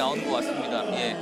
나오는 것 같습니다. 예.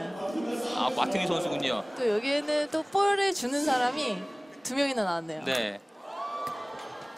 아, 과트미 선수군요. 또 여기에는 또 볼을 주는 사람이 두 명이나 나왔네요. 네.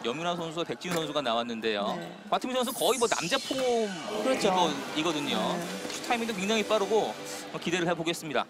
염윤아 선수와 백진 선수가 나왔는데요. 네. 과트미 선수 거의 뭐 남자 폼 그렇죠. 이거, 이거든요. 네. 슛 타이밍도 굉장히 빠르고 어, 기대를 해보겠습니다.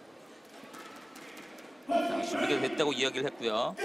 자, 준비가 됐다고 이야기를 했고요.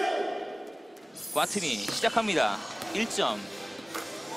과트미 시작합니다. 1점,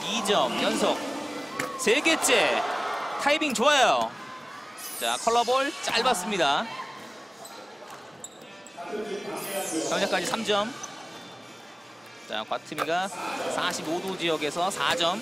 2점 연속, 세 개째 타이밍 좋아요. 자 컬러볼 짧았습니다. 현재까지 3점. 자 과트미가 45도 지역에서 4점.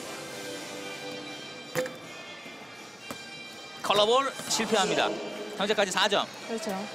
컬러볼 실패합니다. 현재까지 4점. 그렇죠.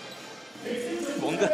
뭔가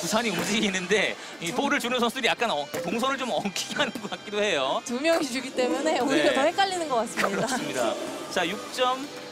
부산이 움직이는데 이 볼을 주는 선수들이 약간 어, 동선을 좀 엉키게 하는 것 같기도 해요. 두 명이 주기 때문에 오히려 네. 더 헷갈리는 것 같습니다. 그렇습니다. 자, 6점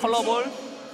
컬러볼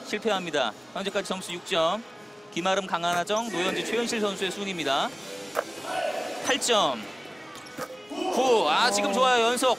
실패합니다. 현재까지 점수 6점. 김아름, 강하나정, 노현지, 최현실 선수의 순입니다. 8점. 9. 아, 지금 좋아요. 연속.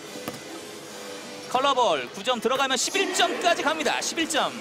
컬러볼 9점 들어가면 11점까지 갑니다. 11점.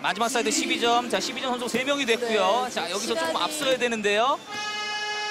마지막 사이드 12점. 자, 12점 선수 3명이 됐고요. 네, 자, 여기서 조금 앞서야 되는데요.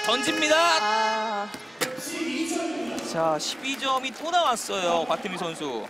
던집니다. 아, 자, 12점이 또 나왔어요. 과트미 선수.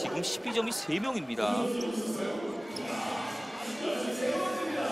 지금 12점이 3명입니다.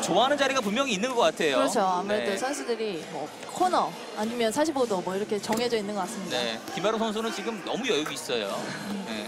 좋아하는 자리가 분명히 있는 것 같아요. 그렇죠. 아무래도 네. 선수들이 뭐 코너 아니면 45도 뭐 이렇게 정해져 있는 것 같습니다. 네, 김아로 선수는 지금 너무 여유 있어요. 네.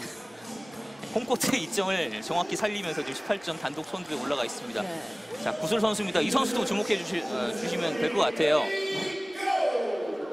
홈코트의 이점을 정확히 살리면서 지금 18점 단독 선두에 올라가 있습니다. 네. 자, 구슬 선수입니다. 이 선수도 주목해 주시, 어, 주시면 될 것 같아요.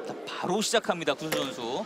자, 바로 시작합니다. 구슬 선수.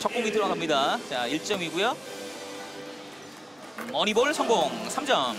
첫 공이 들어갑니다. 자, 1점이고요. 머니볼 성공. 3점.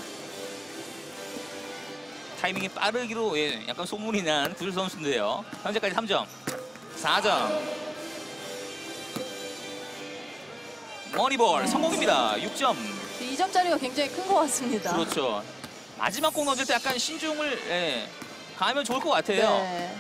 타이밍이 빠르기로 예, 약간 소문이 난 구슬 선수인데요. 현재까지 3점. 4점. 머니볼 성공입니다. 6점. 2점짜리가 굉장히 큰 것 같습니다. 그렇죠. 마지막 공 던질 때 약간 신중을 예, 가하면 좋을 것 같아요. 네.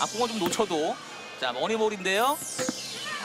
앞공을 좀 놓쳐도 자 머니볼인데요.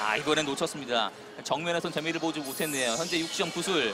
아 이번엔 놓쳤습니다. 정면에선 재미를 보지 못했네요. 현재 6점 구술.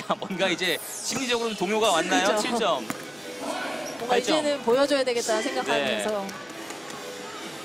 야, 뭔가 이제 심리적으로 좀 동요가 왔나요? 그렇죠. 7점. 뭔가 팔 점. 이제는 보여줘야 되겠다 생각하면서 네.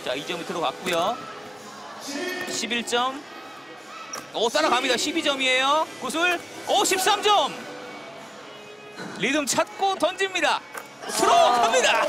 자 2점이 들어갔고요. 11점. 오 따라갑니다. 12점이에요. 구술. 오 13점. 리듬 찾고 던집니다. 들어갑니다.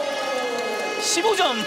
15점.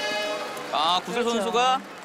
아 구슬 그렇죠. 선수가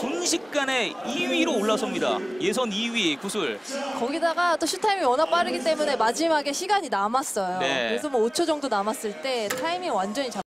순식간에 2위로 올라섭니다. 예선 2위 구슬. 거기다가 또 슛타임이 워낙 빠르기 때문에 마지막에 시간이 남았어요. 네. 그래서 뭐 5초 정도 남았을 때 타이밍 완전히 잡